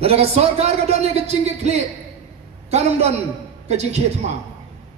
Nada sarkar ka dan ya kecing ke kli. Kanam dan kecing khit ma.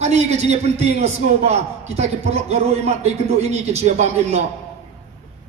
Ani kecing penting lah sengoba kita ki perlu garu imat dai kendo ingi ki cia bam imno.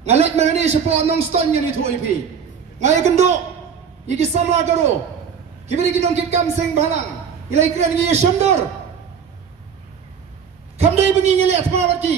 Ngalet mana ni sepo nong ston ni tu ipi. Ngai kendo iki samla garu. Kibiri ki dong ki kam sing balang. Ilai kran ngi shandor. Kam dai bengi ngi liat ma barki.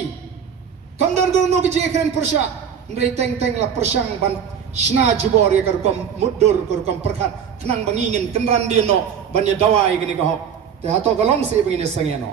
Kam dan garu no ki je kran persya. Ndai teng teng la persyang ban Shna jubor ya karukom mudur karukom perkat tenang bangingin kenran dia no banyak dawai gini kau te hato kalong si begini sangi no.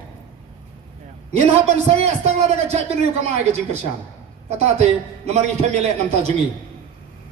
Ngin hapan sangi astang lada ka chat bin riu kamai ke jingkershan kata te nomor ngi kamile nam ta jungi.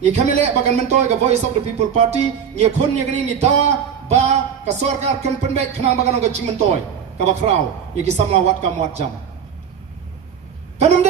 Ngi kamile bagan mentoy ka voice of the people party ngi khun ngi gini ngi dawa ba ka sarkar kan penbek kenang bagan ka jing mentoy ka bakrau ngi kisamla wat kam wat jam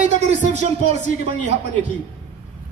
kanum dai ta reception policy ki bangi hapan yaki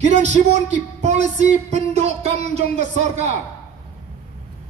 Kiran Shimon ki polisi penduk kam jong ke sarkar.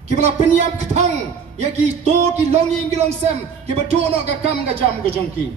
Ki bala penyam ketang ya ki to ki longi ki long sem ki betu no ka kam ka jam ka jong ki.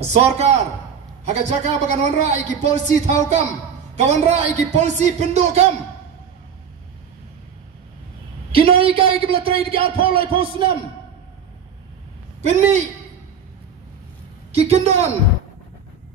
Sarkar haga jaka bagan wan rai ki polisi thau kam kawan rai ki polisi penduk kam. Kinoi kai ki bala trade ki ar polai posnam. Penni ki kendon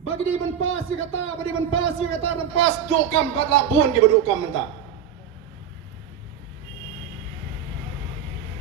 bagi dia menpas dia kata, bagi dia menpas dia kata, menpas dokam kat labun dia berdokam mentah.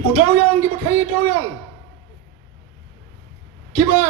Udau yang kita kai udau yang. Kita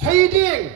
kai ding.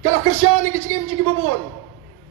Kalau kerja ni cakap cakap babun.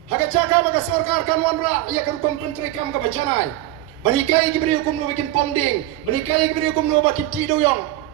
Haga cakap baga sarkar kan wanra, ia kan hukum penteri kam ke bacanai. Banikai kita beri hukum nu bikin pomding. Banikai kita beri hukum nu bagi ti udau yang.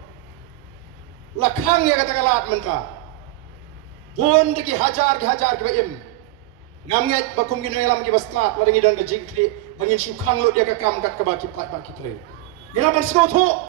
Lakang ya kata kalat mentah. Pun ki hajar ki hajar ki baim. Ngam ngai bakum ki noelam ki bastat la dengi dan ke jingkli bangin syukang lu dia ke kam kat ke baki pat baki tre. Gila ban